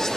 Shut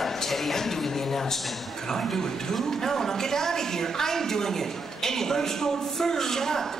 up, Teddy. I'm doing the announcement. Can I do it too? No, no, get out of here. I'm doing it. Anyway. That's not fair. Shut up.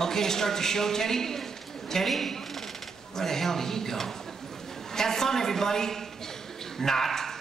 Okay to start the show, Teddy? Teddy? Where the hell did he go? Have fun, everybody. Not.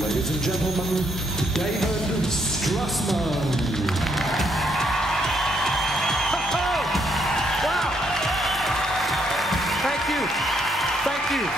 Ladies and gentlemen, David Strassman. Wow! Thank you. Thank you.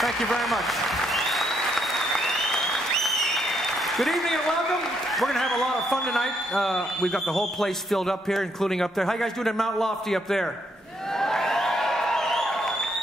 Thank you very much. Good evening and welcome. We're going to have a lot of fun tonight. Uh, we've got the whole place filled up here, including up there. How you guys doing at Mount Lofty up there?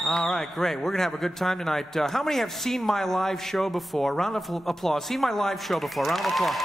All right, great. We're going to have a good time tonight. Uh, how many have seen my live show before? Round of applause. Seen my live show before? Round of applause.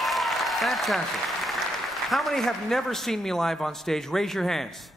Fantastic. How many have never seen me live on stage? Raise your hands.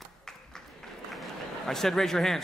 I said raise your hands.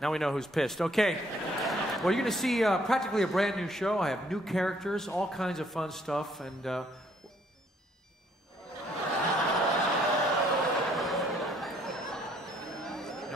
Now we know who's pissed. Okay. Well, you're going to see uh, practically a brand new show. I have new characters, all kinds of fun stuff, and uh,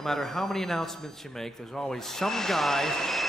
matter how many announcements you make, there's always some guy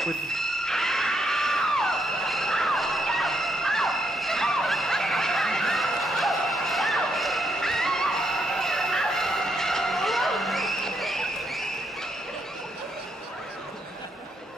with.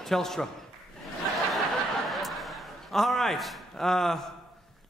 Telstra. All right. Uh,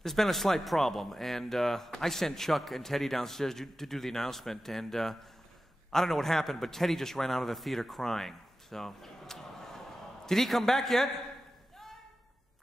there's been a slight problem, and uh, I sent Chuck and Teddy downstairs to, to do the announcement, and uh, I don't know what happened, but Teddy just ran out of the theater crying. So, did he come back yet?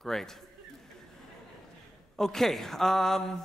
Great. Okay. Um,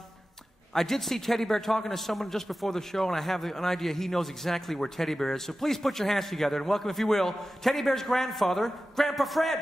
I did see Teddy Bear talking to someone just before the show, and I have an idea he knows exactly where Teddy Bear is. So please put your hands together and welcome, if you will, Teddy Bear's grandfather, Grandpa Fred.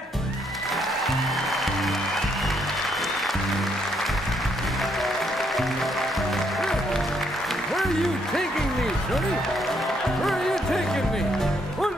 Where are you taking me, Sonny?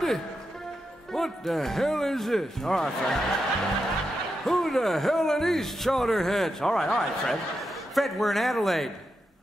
What the, what the hell is this? All right, Fred. Who the hell are these chowder heads? All right, all right, Fred. Fred, we're in Adelaide.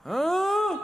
Huh?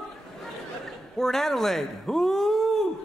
We're in Adelaide. Who?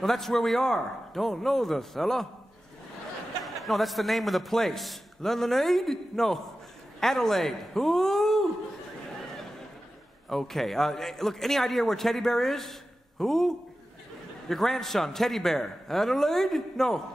Well, that's where we are. Don't know the fella. No, that's the name of the place. Lemonade? No, Adelaide. Who? Okay. Uh, look, any idea where Teddy Bear is? Who? Your grandson, Teddy Bear. Adelaide? No.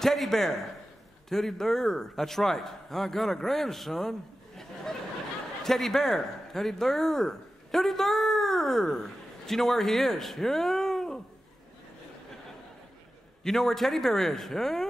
Teddy Bear. Teddy Bear. That's right. I got a grandson. Teddy Bear. Teddy Bear. Teddy Bear. Do you know where he is? Yeah. You know where Teddy Bear is? Yeah.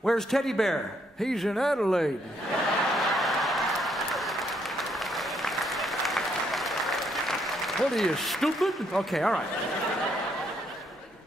Where's Teddy Bear? He's in Adelaide. What are you, stupid? Okay, all right.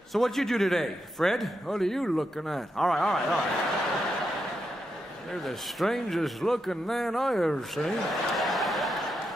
So what'd you do today, Fred? What are you looking at? All right, all right, all right. They're the strangest looking man I ever seen.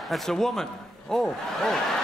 That's a woman. Oh, oh.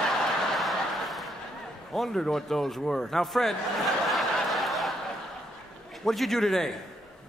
Wondered what those were. Now, Fred, what did you do today?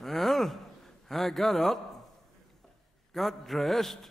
Well, I got up, got dressed,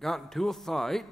got into a fight.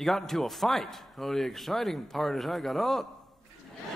You got into a fight. Well, the exciting part is I got up.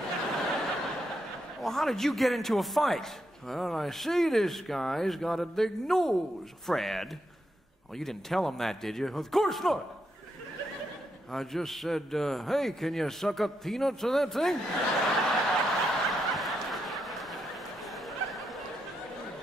Well, how did you get into a fight? Well, I see this guy's got a big nose. Fred. Well, you didn't tell him that, did you? Of course not. I just said, uh, hey, can you suck up peanuts of that thing?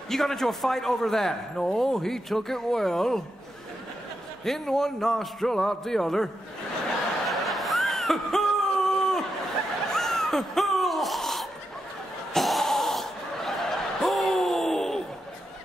You got into a fight over that. No, he took it well. In one nostril, out the other.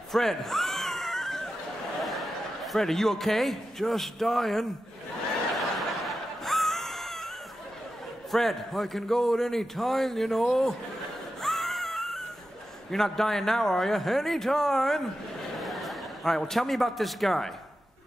Fred. Fred, are you okay? just dying. Fred, I can go at any time, you know. you're not dying now, are you? Any time. All right, well, tell me about this guy.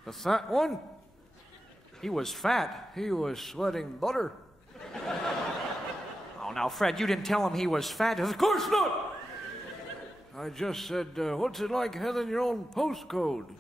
The fat one? He was fat. He was sweating butter. Oh, now, Fred, you didn't tell him he was fat. Of course not! I just said, uh, what's it like having your own postcode?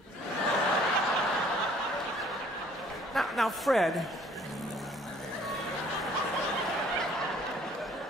Now, now, Fred.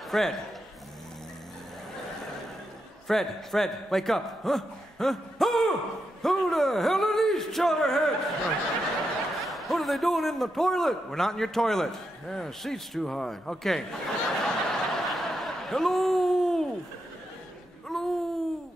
Fred. Fred, Fred, wake up. Huh? Huh? Oh! Who the hell chowderheads? what are they doing in the toilet? We're not in your toilet. Yeah, seat's too high. Okay. Hello! Hello!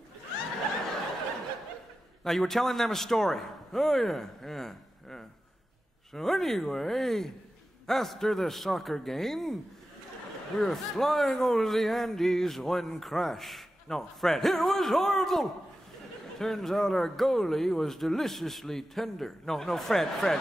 Now, you were telling them a story. Oh, yeah, yeah, yeah. So, anyway, after the soccer game, we were flying over the Andes when crash. No, Fred. It was horrible! Turns out our goalie was deliciously tender. No, no, Fred, Fred.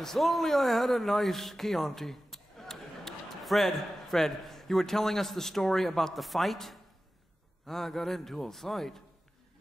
If only I had a nice Chianti. Fred, Fred, you were telling us the story about the fight? I got into a fight.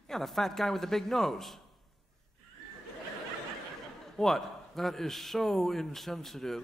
Yeah, the fat guy with the big nose. What? That is so insensitive.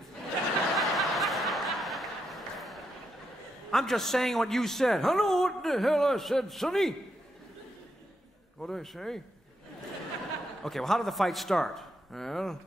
I'm just saying what you said. I know what the hell I said, Sonny. What'd I say? Okay, well, how did the fight start? Well,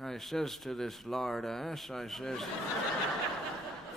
I says to this lard ass, I says,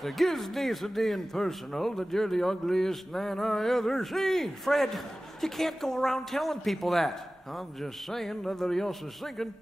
Forgive me for being personal, that you're the ugliest man I ever seen. Fred, you can't go around telling people that. I'm just saying, nobody else is thinking.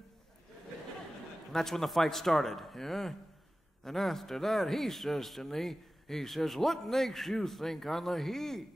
And that's when the fight started. Yeah? And after that, he says to me, he says, What makes you think I'm a he?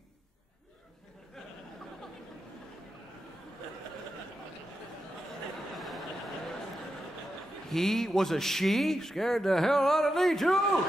He was a she? Scared the hell out of me, too.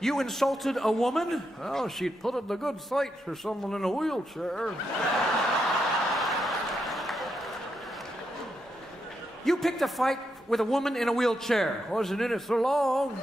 You insulted a woman? Well, she'd put up a good fight for someone in a wheelchair. You picked a fight with a woman in a wheelchair. Wasn't in it for long.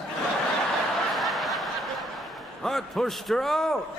I pushed her out.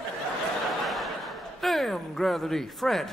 Damn gravity. Fred,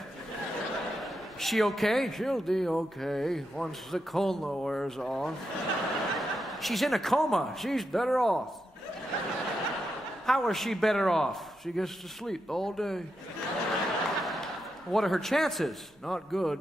she okay? She'll be okay once the coma wears off. She's in a coma. She's better off. How is she better off? She gets to sleep all day. What are her chances? Not good.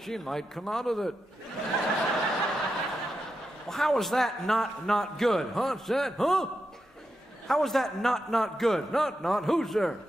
She might come out of it. Well, how is that not not good? Huh? What's that? Huh? How is that not not good? Not, not. Who's there?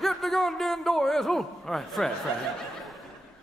Get the goddamn door, Ethel. All right, Fred, Fred.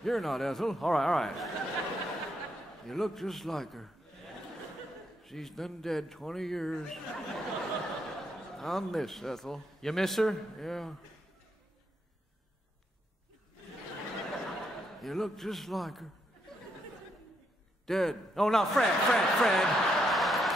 You're not Ethel. All right, all right. You look just like her. She's been dead 20 years. I miss Ethel. You miss her? Yeah. You look just like her. Dead. Oh no, Fred, Fred, Fred.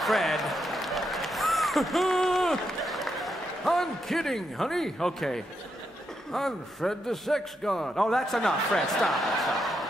Fred. I'm kidding, honey. Okay. I'm Fred the sex god. Oh, that's enough, Fred. Stop. Stop.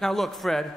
Now look, Fred.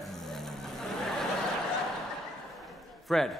Fred.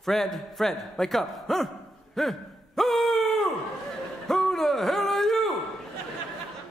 Fred, Fred, wake up. Huh? Huh? Oh! Who the hell are you?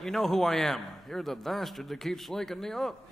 You know who I am. You're the bastard that keeps waking me up.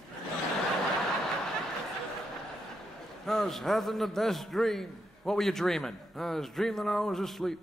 I was having the best dream. What were you dreaming? I was dreaming I was asleep.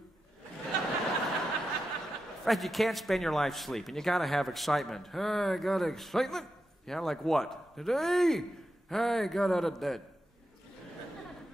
Fred, you can't spend your life sleeping. You gotta have excitement. I got excitement. Yeah, like what? Today, I got out of bed.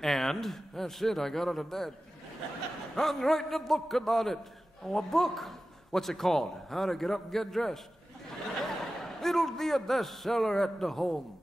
And? That's it, I got out of bed. I'm writing a book about it. Oh, a book. What's it called? How to get up and get dressed. It'll be a bestseller at the home.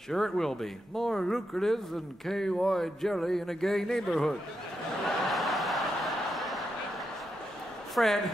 Sure, it will be. More lucrative than KY jelly in a gay neighborhood. Fred.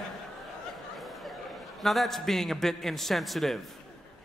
Now that's being a bit insensitive.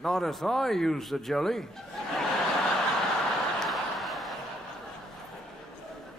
Not as I use the jelly.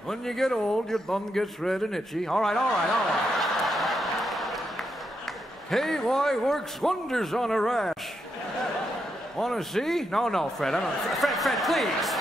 when you get old, your bum gets red and itchy. All right, all right, all right. KY works wonders on a rash. Want to see? No, no, Fred. I don't. Fred, Fred, please.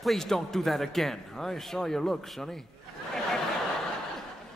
Please don't do that again. I saw your look, Sonny.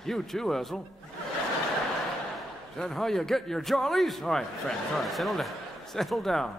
You too, Ethel. Is that how you get your jollies? All right, friends, all right, settle down. Settle down.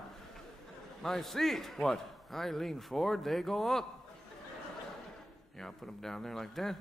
My seat. What? I lean forward, they go up. Yeah, I'll put them down there like that.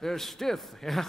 They're stiff. Yeah.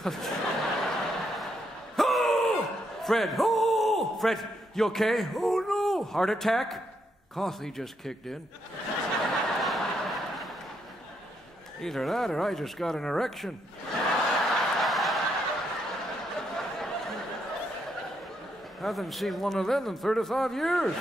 oh! Fred, oh! Fred, you okay? Oh no! Heart attack? Coffee just kicked in. Either that or I just got an erection. Haven't seen one of them in 35 years.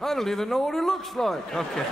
I don't even know what he looks like. Okay.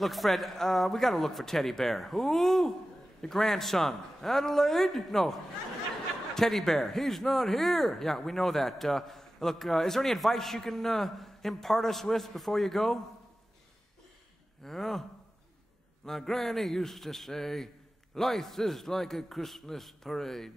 Look, Fred, uh, we got to look for Teddy Bear. Who? The grandson. Adelaide? No. Teddy Bear. He's not here. Yeah, we know that. Uh, look, uh, is there any advice you can uh, impart us with before you go? Yeah. My granny used to say, life is like a Christmas parade.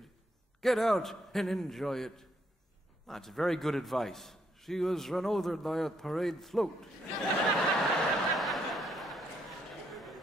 Get out and enjoy it. That's very good advice. She was run over by a parade float.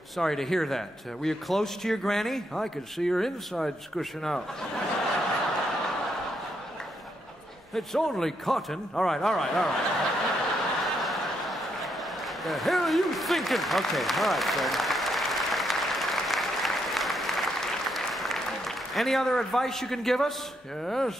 Sorry to hear that. Uh, were you close to your granny? I could see her inside squishing out. It's only cotton. All right, all right, all right. The hell are you thinking? Okay, all right, Fred. Any other advice you can give us? Yes.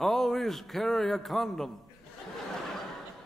Always carry a condom.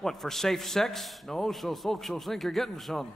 What, for safe sex? No, so folks will think you're getting some.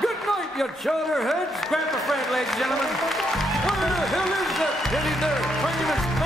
Good night, you chowderheads. Grab a friend, ladies and gentlemen. Where the hell is that bear? Famous.